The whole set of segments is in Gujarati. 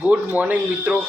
ગુડ મોર્નિંગ મિત્રો.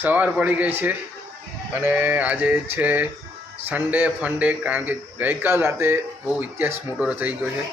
સવાર પડી ગઈ છે અને આજે છે સન્ડે ફંડે કારણ કે ગઈકાલ રાતે બહુ ઇતિહાસ મોટો થઈ ગયો છે.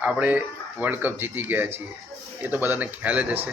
આપણે વર્લ્ડ કપ જીતી ગયા છીએ. એ તો બધાને ખ્યાલ જ હશે.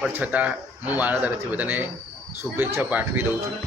પણ છતાં હું મારા તરફથી બધાને શુભેચ્છા પાઠવી દઉં છું.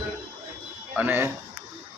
અને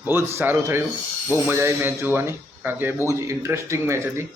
બહુ જ સારું થયું. બહુ મજા આવી મેચ જોવાની. કારણ કે બહુ જ ઇન્ટરેસ્ટિંગ મેચ હતી.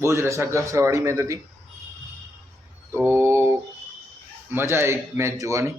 બહુ જ રસાકસાવાળી મેચ હતી. તો મજા આવી મેચ જોવાની.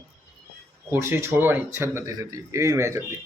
ખુરશી છોડવાની ઈચ્છા જ નથી થતી. એવી મેચ હતી.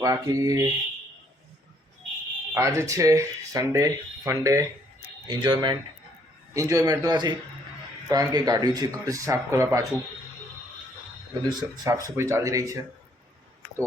બાકી આજે છે સન્ડે ફંડે એન્જોયમેન્ટ એન્જોયમેન્ટ તો નથી, કારણ કે ગાડીઓ છે સાફ કરવા પાછું. બધું સાફ સફાઈ ચાલી રહી છે. તો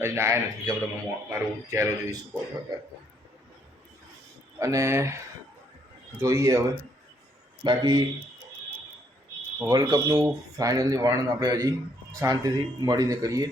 હજી નાયા નથી જબ તમે મારું ચહેરો જોઈ શકો છો અને જોઈએ હવે. બાકી વર્લ્ડ કપનું ફાઇનલની વર્ણન આપણે હજી શાંતિથી મળીને કરીએ.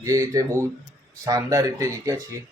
જે રીતે બહુ શાનદાર રીતે જીત્યા છીએ,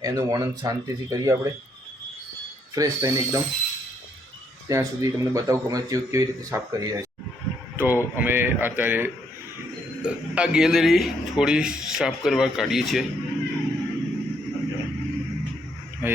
એનું વર્ણન શાંતિથી કરીએ આપણે. ફ્રેશ થઈને એકદમ ત્યાં સુધી તમને બતાવું કે અમે ચીવ કેવી રીતે સાફ કરી રહ્યા છીએ. તો અમે અત્યારે આ ગેલેરી થોડી સાફ કરવા કાઢીએ છીએ.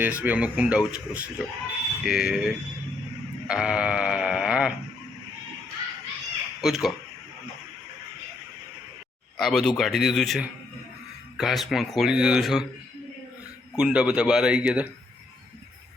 યશભાઈ અમે કુંડા ઉચ્ચ કરશું, જો. કે, આ ઉચકો આ બધું કાઢી દીધું છે. ઘાસ પણ ખોલી દીધું છે. કુંડા બધા બહાર આવી ગયા હતા.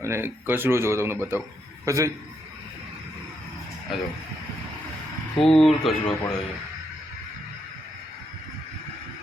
અને કચરો જો તમને બતાવું. પછી આ જો. ફૂલ કચરો પડ્યો છે.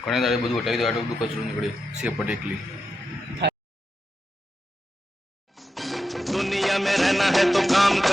ઘણા દાડે બધું હટાવી દો, આટલું બધું કચરો નીકળે સેપટ એકલી.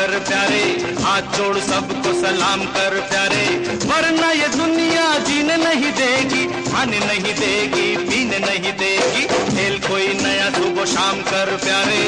कर प्यारे, हाथ जोड़ सबको सलाम कर प्यारे। वरना ये दुनिया जीने नहीं देगी खाने नहीं देगी, पीने नहीं देगी। खेल कोई नया सुबह शाम कर प्यारे।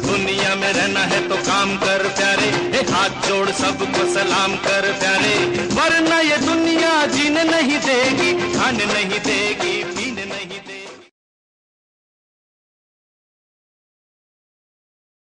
दुनिया में रहना है तो काम कर प्यारे हाथ जोड़ सबको सलाम कर प्यारे। वरना ये दुनिया जीने नहीं देगी खाने नहीं देगी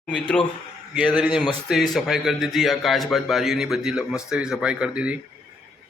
મિત્રો, ગેલેરીની મસ્ત એવી સફાઈ કરી દીધી, આ કાચ બાજ બારીઓની બધી મસ્ત એવી સફાઈ કરી દીધી.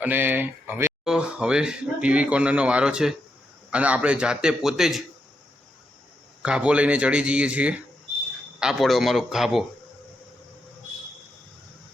અને હવે તો, હવે ટીવી કોર્નરનો વારો છે અને આપણે જાતે પોતે જ ગાભો લઈને ચડી જઈએ છીએ. આ પડ્યો અમારો ગાભો.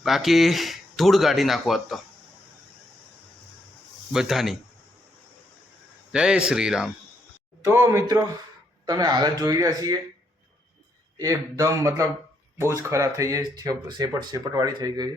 બાકી ધૂળ કાઢી નાખો આજ તો. બધાની. જય શ્રી રામ. તો મિત્રો, તમે હાલત જોઈ રહ્યા છીએ. એકદમ મતલબ બહુ જ ખરાબ થઈ ગઈ સેપટ સેપટવાળી થઈ ગઈ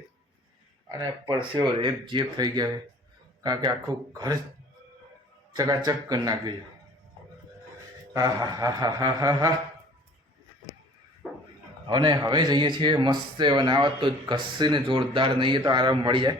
અને પરસેવો રેપ જેપ થઈ ગયા કારણ કે આખું ઘર ચકાચક કરી નાખ્યું હા હા હા હા હા હા હા. અને હવે જઈએ છીએ મસ્ત એવા નાવા, તો ઘસીને જોરદાર નહીં તો આરામ મળી જાય.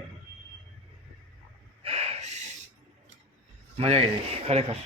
મજા આવી જાય ખરેખર.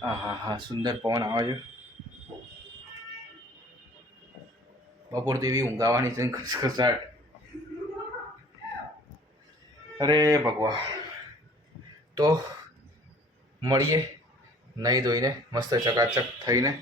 હા હા હા, સુંદર પવન આવે છે. બપોર તેવી ઊંઘાવાની છે ખસખસાટ અરે ભગવાન. તો મળીએ નહીં ધોઈને, મસ્ત ચકાચક થઈને.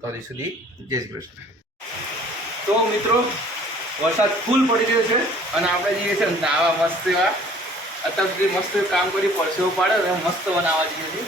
ત્યાં સુધી જય શ્રી કૃષ્ણ. તો મિત્રો, વરસાદ ફૂલ પડી રહ્યો છે અને આપણે જઈએ છીએ નાવા મસ્ત એવા. અત્યાર સુધી મસ્ત કામ કરી પરસેવો પાડે અને મસ્ત બનાવવા જઈએ છીએ.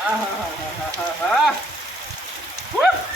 આ હા હા હા હા હા હા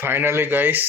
ફાઇનલી ગઈશ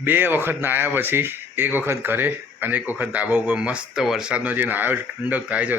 બે વખત નાહ્યા પછી, એક વખત ઘરે અને એક વખત ધાબા ઉપર મસ્ત વરસાદનો જે નાયો ઠંડક થાય છે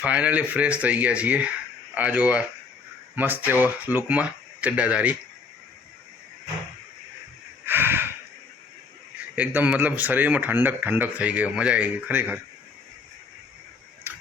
ફાઇનલી ફ્રેશ થઈ ગયા છીએ. આ જોવા મસ્ત એવો લુકમાં ચડ્ડાધારી. એકદમ મતલબ શરીરમાં ઠંડક ઠંડક થઈ ગઈ. મજા આવી ગઈ ખરેખર.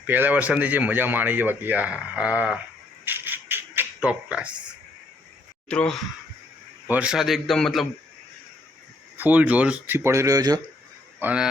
પહેલા વરસાદની જે મજા માણી છે બાકી. આ હા ટોપ ક્લાસ મિત્રો વરસાદ એકદમ મતલબ ફૂલ જોરથી પડી રહ્યો છે અને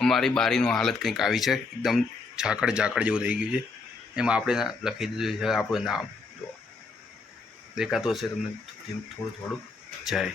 અમારી બારીનું હાલત કંઈક આવી છે. એકદમ ઝાકળ ઝાકળ જેવું થઈ ગયું છે. એમાં આપણે લખી દીધું છે આપણું નામ. જો. દેખાતું હશે તમને થોડું થોડું. જાય.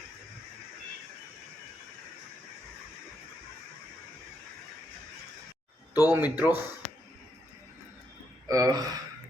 તો મિત્રો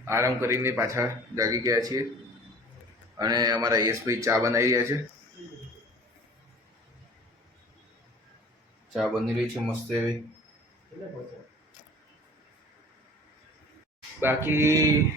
આરામ કરીને પાછા જાગી ગયા છીએ. અને અમારા યશભાઈ ચા બનાવી રહ્યા છે. ચા બની રહી છે મસ્ત એવી. બાકી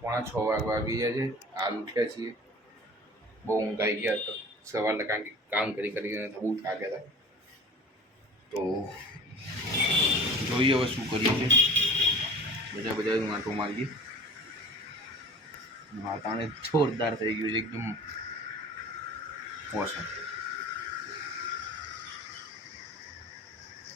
પોણા છ વાગે વાગી ગયા છે. હાલ ઉઠ્યા છીએ. બહુ ઊંઘ આવી ગયા તો સવારના કારણ કે, કામ કરી કરીને બહુ થાક્યા હતા. તો જોઈએ હવે શું કરીએ છીએ. બધા બધા માટો મારીએ. વાતાવરણ જોરદાર થઈ ગયું છે, એકદમ મોસમ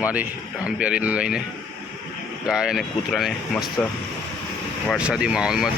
મારી રામપ્યારી લઈને ગાય અને કૂતરાને મસ્ત વરસાદી માહોલમાં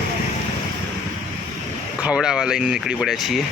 ખવડાવવા લઈને નીકળી પડ્યા છીએ.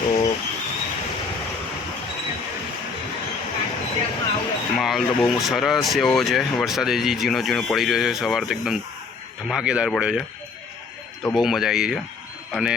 તો માહોલ તો બહુ સરસ એવો છે. વરસાદ હજી ઝીણો ઝીણો પડી રહ્યો છે. સવાર તો એકદમ ધમાકેદાર પડ્યો છે. તો બહુ મજા આવી છે. અને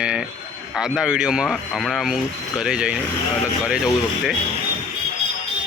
આજના વિડીયોમાં હમણાં હું ઘરે જઈને એટલે ઘરે જવું વખતે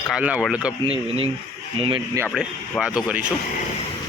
કાલના વર્લ્ડ કપની વિનિંગ મુમેન્ટની આપણે વાતો કરીશું.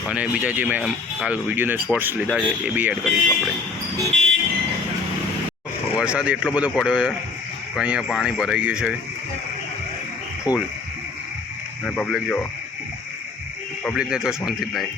અને બીજા જે મેં કાલ વિડીયોને સ્પોર્ટ્સ લીધા છે, એ બી એડ કરીશું આપણે. વરસાદ એટલો બધો પડ્યો છે કે અહીંયા પાણી ભરાઈ ગયું છે. ફૂલ અને પબ્લિક જો પબ્લિકને તો શાંતિ જ નહીં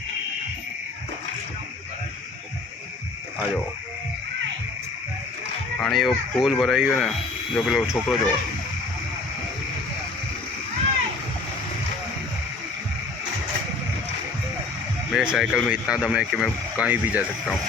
આ જો પાણી એવો ફૂલ ભરાઈ ગયો ને જો પેલો છોકરો જો मेरे साइकिल में इतना दम है कि मैं कहीं भी जा सकता हूँ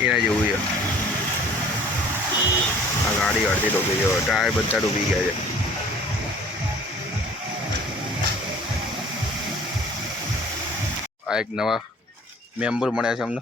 એના જેવું છે આ ગાડી અડધી ડૂબી ગયો ટાયર બધા ડૂબી ગયા છે આ એક નવા મેમ્બર મળ્યા છે અમને.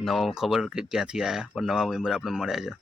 નવા ખબર કે ક્યાંથી આવ્યા પણ નવા મેમ્બર આપણે મળ્યા છે.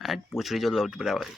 આ પૂછડી જો લવટ બરાબર.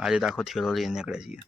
આજે તો આખો થેલો લઈને નીકળ્યા છીએ.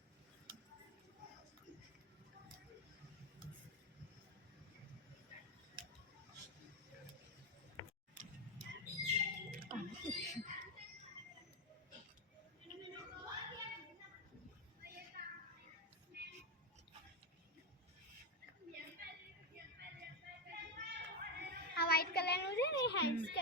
વ્હાઈટ કલરનું છે ને હેન્ડ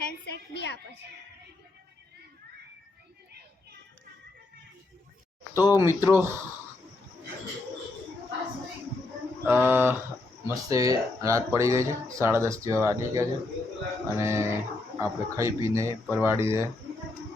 હેન્ડસેટ બી આપે છે. તો મિત્રો મસ્ત રાત પડી ગઈ છે. સાડા દસ જેવા વાગી ગયા છે. અને આપણે ખાઈ પીને પરવાડીને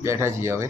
બેઠા છીએ હવે.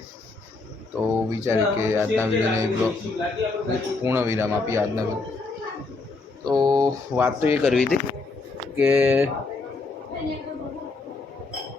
તો વિચાર્યું કે આજના વિડીયોને પૂર્ણ વિરામ આપી આજના તો વાત તો એ કરવી હતી કે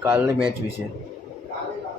કાલની મેચ વિશે.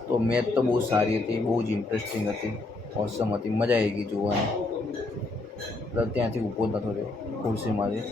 તો મેચ તો બહુ સારી હતી, બહુ જ ઇન્ટરેસ્ટિંગ હતી ઓસમ હતી, મજા આવી ગઈ જોવાની. ત્યાંથી ઊભો નતો રહ્યો, ખુરશીમાંથી.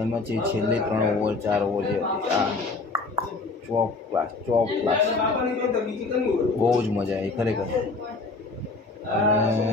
એમાં જે છેલ્લી ત્રણ ઓવર ચાર ઓવર જે આ ચોક ક્લાસ ચોક ક્લાસ બહુ જ મજા આવી, ખરેખર. અને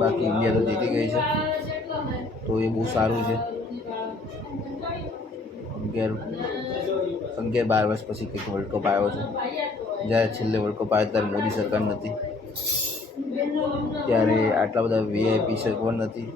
બાકી ઇન્ડિયા તો જીતી ગઈ છે. તો એ બહુ સારું છે. અગિયાર અગિયાર બાર વર્ષ પછી કંઈક વર્લ્ડ કપ આવ્યો છે. જ્યારે છેલ્લે વર્લ્ડ કપ આવ્યો ત્યારે મોદી સરકાર નથી. ત્યારે આટલા બધા વીઆઈપી સગવડ નથી.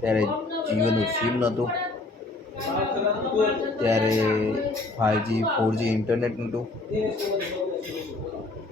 ત્યારે જીઓનું સિમ નહોતું. ત્યારે ફાઇવજી ફોરજી ઇન્ટરનેટ નહોતું.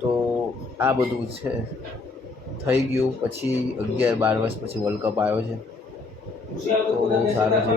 તો આ બધું છે. થઈ ગયું. પછી અગિયાર, બાર વર્ષ પછી વર્લ્ડ કપ આવ્યો છે. તો બહુ સારું છે.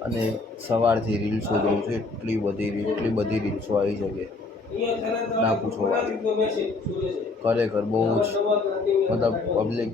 અને સવારથી રીલ્સો જોઉં છું. એટલી બધી એટલી બધી રીલ્સો આવી છે કે ના પૂછો ખરેખર બહુ જ મતલબ પબ્લિક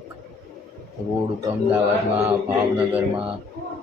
રોડ અમદાવાદમાં, ભાવનગરમાં,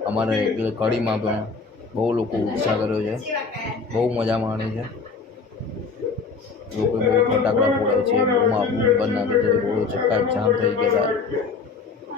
અમારે એટલે કડીમાં પણ બહુ લોકો ઉત્સાહ કર્યો છે. બહુ મજા માણે છે. લોકો બહુ ફટાકડા ફોડે છે બૂમા બૂમ કરી નાખે છે રોડો ચક્કા જામ થઈ ગયા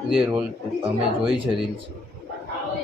જે રોલ અમે જોઈ છે રીલ્સ.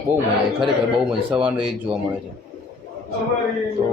બહુ મજા ખરેખર બહુ મજા, સવારનું એ જ જોવા મળે છે. તો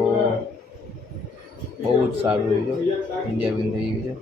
બહુ જ સારું રહ્યું છે, ઇન્ડિયા વિન થઈ ગયું છે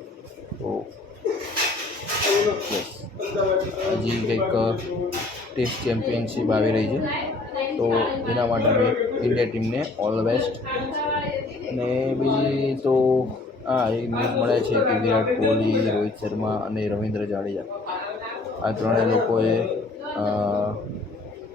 તો હજી કંઈક ટેસ્ટ ચેમ્પિયનશિપ આવી રહી છે. તો એના માટે અમે ઇન્ડિયા ટીમને ઓલ બેસ્ટ. અને બીજી તો આ એ ન્યૂઝ મળે છે કે વિરાટ કોહલી, રોહિત શર્મા અને રવિન્દ્ર જાડેજા આ ત્રણેય લોકોએ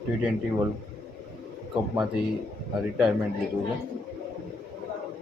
ટી ટ્વેન્ટી વર્લ્ડ કપમાંથી રિટાયરમેન્ટ લીધું છે.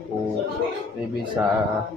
તો એ બી સા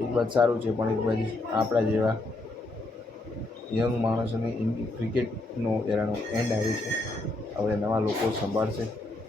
એક બાજુ સારું છે, પણ એક બાજુ આપણા જેવા યંગ માણસોની ક્રિકેટનો એરાનો એન્ડ આવ્યો છે. હવે નવા લોકો સંભાળશે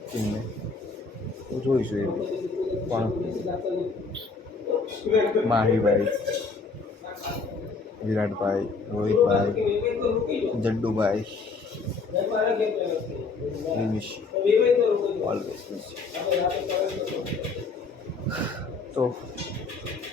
ટીમને તો જોઈશું એ. પણ માહીભાઈ. વિરાટભાઈ, રોહિતભાઈ, જડ્ડુભાઈ. તો,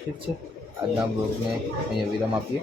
ઠીક છે. આજના બ્લોગને અહીંયા વિરામ આપીએ.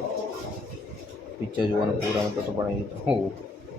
પિક્ચર જોવાનો પ્રોગ્રામ હતો તો પણ અહીં તો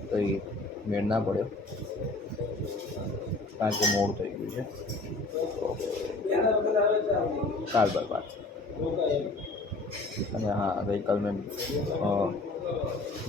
કંઈ મેળ ના પડ્યો. કારણ કે મોડ થઈ ગયું છે. સારું બાર બાદ અને હા ગઈકાલ મેં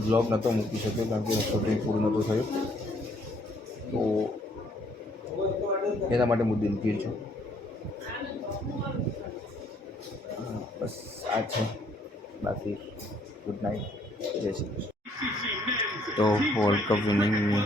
બ્લોગ નહોતો મૂકી શક્યો કારણ કે શૂટિંગ પૂરું નહોતું થયું. તો એના માટે હું દિલગીર છું. બસ આ છે. બાકી ગુડ નાઇટ. જય શ્રી કૃષ્ણ. તો વર્લ્ડ કપ વિનિંગની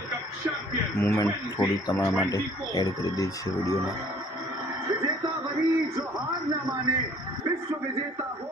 મુમેન્ટ થોડી તમારા માટે એડ કરી દીધી છે વિડીયોમાં विजेता वही जो हार न माने विश्व विजेता हो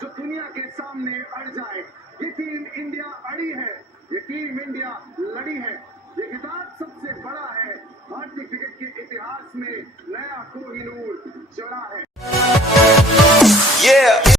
जो दुनिया के सामने अड़ जाए ये टीम इंडिया अड़ी है ये टीम इंडिया लड़ी है ये खिताब सबसे बड़ा है भारतीय क्रिकेट के इतिहास में नया कोहिनूर चढ़ा है Yeah.